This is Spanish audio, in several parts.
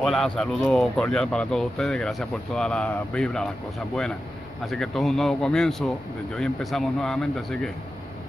Hola, saludo cordial para todos ustedes, gracias por todas las vibras, las cosas buenas. Así que esto es un nuevo comienzo, desde hoy empezamos nuevamente, así que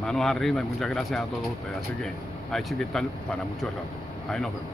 manos arriba y muchas gracias a todos ustedes. Así que hay chiquital para mucho rato. Ahí nos vemos.